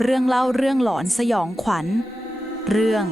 เรื่องเล่าเรื่องหลอนสยองขวัญ เรื่อง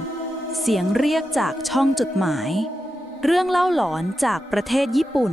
เสียงเรียกจากช่องจดหมาย เรื่องเล่าหลอนจากประเทศญี่ปุ่น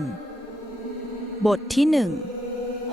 บทที่หนึ่ง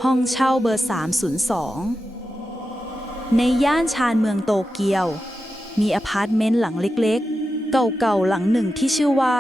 ห้องเช่าเบอร์ 302 ในย่านชานเมืองโตเกียว มีอพาร์ตเมนต์หลังเล็กๆ เก่าๆหลังหนึ่งที่ชื่อว่า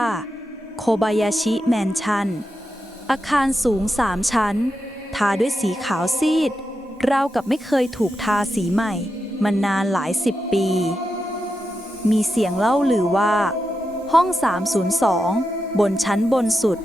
โคบายาชิแมนชันอาคารสูงสามชั้น ทาด้วยสีขาวซีด ราวกับไม่เคยถูกทาสีใหม่ มานานหลายสิบปี มีเสียงเล่าหรือว่า ห้อง 302 บนชั้นบนสุด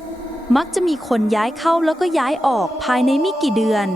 มักจะมีคนย้ายเข้าแล้วก็ย้ายออกภายในไม่กี่เดือน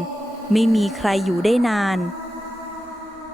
ไม่มีใครอยู่ได้นาน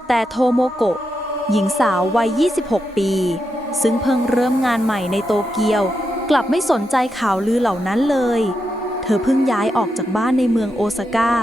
แต่โทโมโกะ หญิงสาววัย 26 ปี ซึ่งเพิ่งเริ่มงานใหม่ในโตเกียว กลับไม่สนใจข่าวลือเหล่านั้นเลย เธอเพิ่งย้ายออกจากบ้านในเมืองโอซาก้า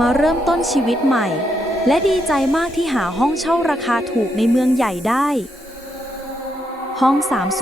มาเริ่มต้นชีวิตใหม่ และดีใจมากที่หาห้องเช่าราคาถูกในเมืองใหญ่ได้ ห้อง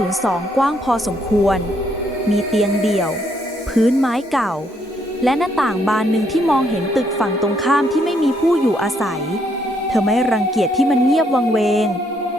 302 กว้างพอสมควร มีเตียงเดี่ยว พื้นไม้เก่า และหน้าต่างบานหนึ่งที่มองเห็นตึกฝั่งตรงข้ามที่ไม่มีผู้อยู่อาศัย เธอไม่รังเกียจที่มันเงียบวังเวง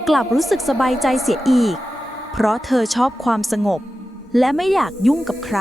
กลับรู้สึกสบายใจเสียอีก เพราะเธอชอบความสงบ และไม่อยากยุ่งกับใคร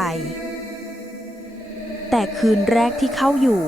แต่คืนแรกที่เข้าอยู่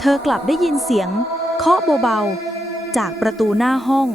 เธอกลับได้ยินเสียง เคาะเบาๆ จากประตูหน้าห้อง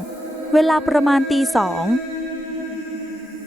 เวลาประมาณตีสอง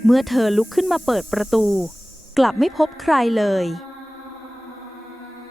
เมื่อเธอลุกขึ้นมาเปิดประตู กลับไม่พบใครเลย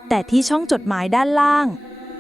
แต่ที่ช่องจดหมายด้านล่าง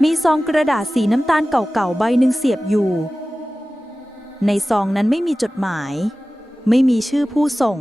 มีซองกระดาษสีน้ำตาลเก่าๆใบหนึ่งเสียบอยู่ ในซองนั้นไม่มีจดหมาย ไม่มีชื่อผู้ส่ง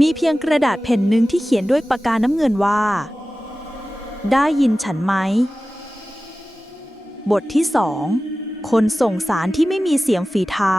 มีเพียงกระดาษแผ่นหนึ่งที่เขียนด้วยปากกาน้ำเงินว่าได้ยินฉันไหม บทที่สองคนส่งสารที่ไม่มีเสียงฝีเท้า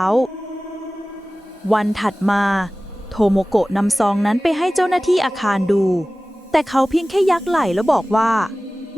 วันถัดมา โทโมโกะนำซองนั้นไปให้เจ้าหน้าที่อาคารดู แต่เขาเพียงแค่ยักไหล่แล้วบอกว่า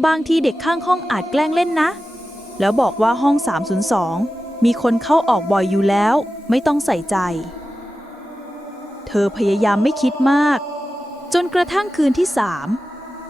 บางทีเด็กข้างห้องอาจแกล้งเล่นนะ แล้วบอกว่าห้อง 302 มีคนเข้าออกบ่อยอยู่แล้ว ไม่ต้องใส่ใจ เธอพยายามไม่คิดมาก จนกระทั่งคืนที่สาม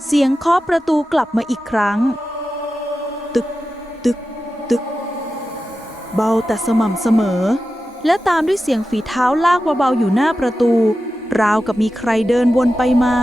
เสียงเคาะประตูกลับมาอีกครั้ง เบาแต่สม่ำเสมอ และตามด้วยเสียงฝีเท้าลากเบาๆอยู่หน้าประตู ราวกับมีใครเดินวนไปมา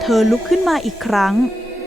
เธอลุกขึ้นมาอีกครั้ง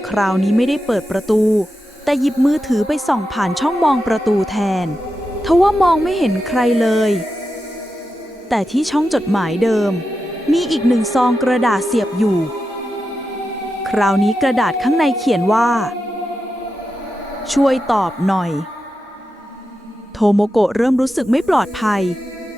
คราวนี้ไม่ได้เปิดประตู แต่หยิบมือถือไปส่องผ่านช่องมองประตูแทนทว่ามองไม่เห็นใครเลย แต่ที่ช่องจดหมายเดิม มีอีกหนึ่งซองกระดาษเสียบอยู่ คราวนี้กระดาษข้างในเขียนว่า ช่วยตอบหน่อย โทโมโกะเริ่มรู้สึกไม่ปลอดภัย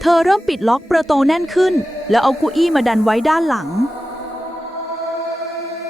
เธอเริ่มปิดล็อกประตูแน่นขึ้น แล้วเอาเกุอี้มาดันไว้ด้านหลัง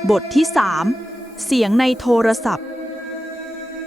บทที่ 3 เสียงในโทรศัพท์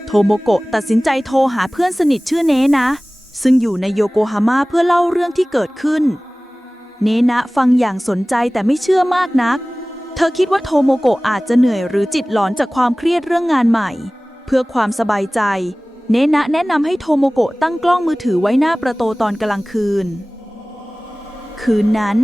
โทโมโกะตัดสินใจโทรหาเพื่อนสนิทชื่อเนนะ ซึ่งอยู่ในโยโกฮาม่าเพื่อเล่าเรื่องที่เกิดขึ้น เนนะฟังอย่างสนใจแต่ไม่เชื่อมากนัก เธอคิดว่าโทโมโกะอาจจะเหนื่อยหรือจิตหลอนจากความเครียดเรื่องงานใหม่ เพื่อความสบายใจ เนนะแนะนำให้โทโมโกะตั้งกล้องมือถือไว้หน้าประตูตอนกลางคืน คืนนั้น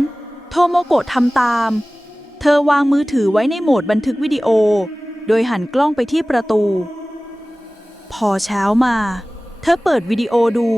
โทโมโกะทำตาม เธอวางมือถือไว้ในโหมดบันทึกวิดีโอ โดยหันกล้องไปที่ประตู พอเช้ามา เธอเปิดวิดีโอดู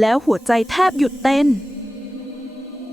แล้วหัวใจแทบหยุดเต้น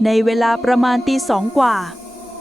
ในเวลาประมาณตีสองกว่า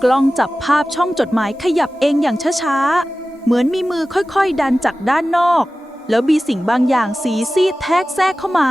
กล้องจับภาพช่องจดหมายขยับเองอย่างช้าๆเหมือนมีมือค่อยๆ ดันจากด้านนอก แล้วมีสิ่งบางอย่างสีซีดแทรกแทรกเข้ามา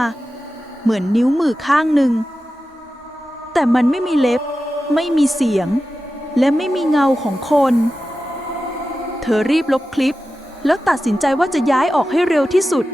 เหมือนนิ้วมือข้างหนึ่ง แต่มันไม่มีเล็บ ไม่มีเสียง และไม่มีเงาของคน เธอรีบลบคลิป แล้วตัดสินใจว่าจะย้ายออกให้เร็วที่สุด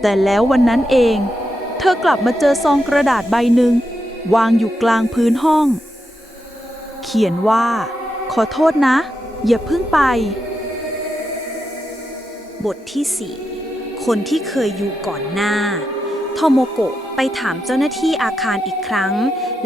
แต่แล้ววันนั้นเอง เธอกลับมาเจอซองกระดาษใบหนึ่งวางอยู่กลางพื้นห้อง เขียนว่า ขอโทษนะ อย่าเพิ่งไป บทที่ 4 คนที่เคยอยู่ก่อนหน้าโทโมโกะไปถามเจ้าหน้าที่อาคารอีกครั้ง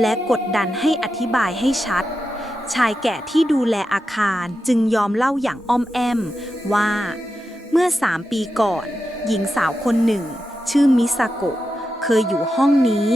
และกดดันให้อธิบายให้ชัด ชายแก่ที่ดูแลอาคารจึงยอมเล่าอย่างอ้อมแอม ว่า เมื่อสามปีก่อน หญิงสาวคนหนึ่ง ชื่อมิซาโกะเคยอยู่ห้องนี้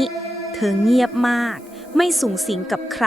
เธอเงียบมาก ไม่สูงสิงกับใคร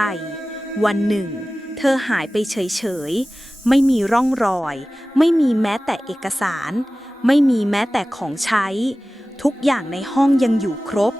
วันหนึ่ง เธอหายไปเฉยๆ ไม่มีร่องรอย ไม่มีแม้แต่เอกสาร ไม่มีแม้แต่ของใช้ ทุกอย่างในห้องยังอยู่ครบ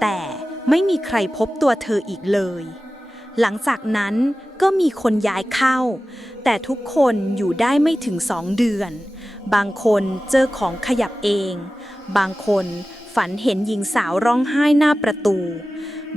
แต่ไม่มีใครพบตัวเธออีกเลย หลังจากนั้นก็มีคนย้ายเข้า แต่ทุกคนอยู่ได้ไม่ถึงสองเดือน บางคนเจอของขยับเอง บางคนฝันเห็นหญิงสาวร้องไห้หน้าประตู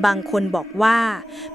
บางคนบอกว่า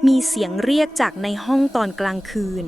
มีเสียงเรียกจากในห้องตอนกลางคืน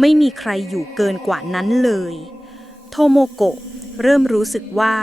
ไม่มีใครอยู่เกินกว่านั้นเลย โทโมโกะเริ่มรู้สึกว่า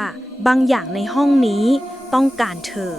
บางอย่างในห้องนี้ต้องการเธอ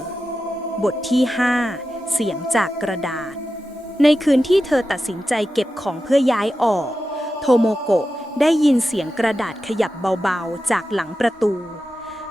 บทที่ 5 เสียงจากกระดาษ ในคืนที่เธอตัดสินใจเก็บของเพื่อย้ายออก โทโมโกะได้ยินเสียงกระดาษขยับเบาๆ จากหลังประตู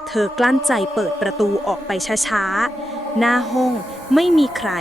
เธอกลั้นใจเปิดประตูออกไปช้าๆ หน้าห้องไม่มีใคร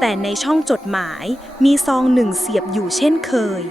แต่ในช่องจดหมายมีซองหนึ่งเสียบอยู่เช่นเคย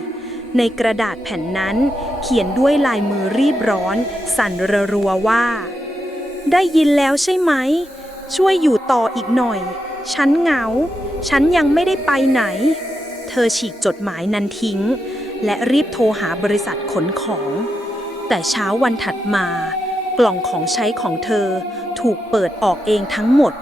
ในกระดาษแผ่นนั้น เขียนด้วยลายมือรีบร้อน สั่นระรัวว่า ได้ยินแล้วใช่ไหม ช่วยอยู่ต่ออีกหน่อย ฉันเหงา ฉันยังไม่ได้ไปไหน เธอฉีกจดหมายนั้นทิ้ง และรีบโทรหาบริษัทขนของ แต่เช้าวันถัดมากล่องของใช้ของเธอถูกเปิดออกเองทั้งหมด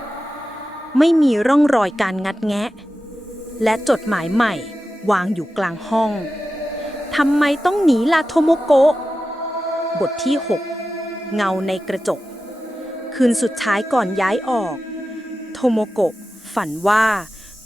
ไม่มีร่องรอยการงัดแงะ และจดหมายใหม่วางอยู่กลางห้อง ทำไมต้องหนีลาโทโมโกะ บทที่ 6 เงาในกระจก คืนสุดท้ายก่อนย้ายออก โทโมโกะฝันว่า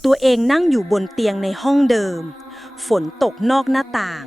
ตัวเองนั่งอยู่บนเตียงในห้องเดิม ฝนตกนอกหน้าต่าง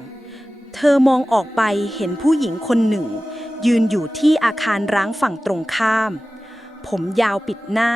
เธอมองออกไปเห็นผู้หญิงคนหนึ่ง ยืนอยู่ที่อาคารร้างฝั่งตรงข้าม ผมยาวปิดหน้า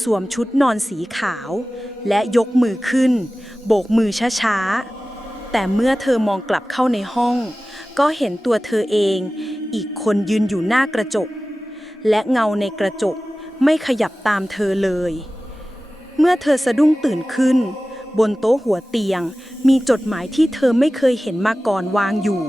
สวมชุดนอนสีขาว และยกมือขึ้น โบกมือช้าๆ แต่เมื่อเธอมองกลับเข้าในห้อง ก็เห็นตัวเธอเอง อีกคนยืนอยู่หน้ากระจก และเงาในกระจกไม่ขยับตามเธอเลย เมื่อเธอสะดุ้งตื่นขึ้น บนโต๊ะหัวเตียงมีจดหมายที่เธอไม่เคยเห็นมาก่อนวางอยู่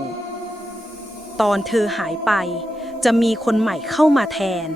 ตอนเธอหายไป จะมีคนใหม่เข้ามาแทน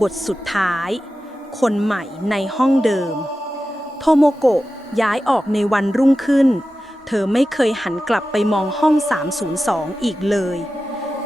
บทสุดท้าย คนใหม่ในห้องเดิม โทโมโกะย้ายออกในวันรุ่งขึ้น เธอไม่เคยหันกลับไปมองห้อง 302 อีกเลย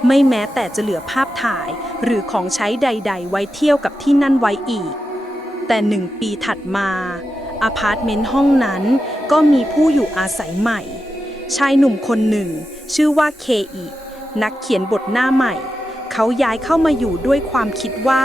ไม่แม้แต่จะเหลือภาพถ่ายหรือของใช้ใด ๆ ไว้เที่ยวกับที่นั่นไว้อีก แต่หนึ่งปีถัดมาอพาร์ตเมนต์ห้องนั้นก็มีผู้อยู่อาศัยใหม่ ชายหนุ่มคนหนึ่ง ชื่อว่าเคอินักเขียนบทหน้าใหม่ เขาย้ายเข้ามาอยู่ด้วยความคิดว่า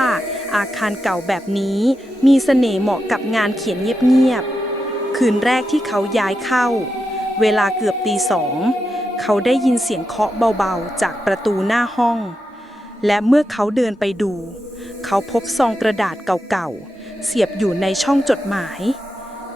อาคารเก่าแบบนี้ มีเสน่ห์เหมาะกับงานเขียนเงียบๆคืนแรกที่เขาย้ายเข้า เวลาเกือบตีสอง เขาได้ยินเสียงเคาะเบาๆ จากประตูหน้าห้อง และเมื่อเขาเดินไปดู เขาพบซองกระดาษเก่าๆ เสียบอยู่ในช่องจดหมาย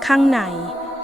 ข้างใน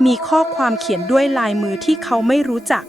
มีข้อความเขียนด้วยลายมือที่เขาไม่รู้จัก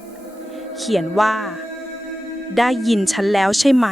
เขียนว่า ได้ยินฉันแล้วใช่ไหม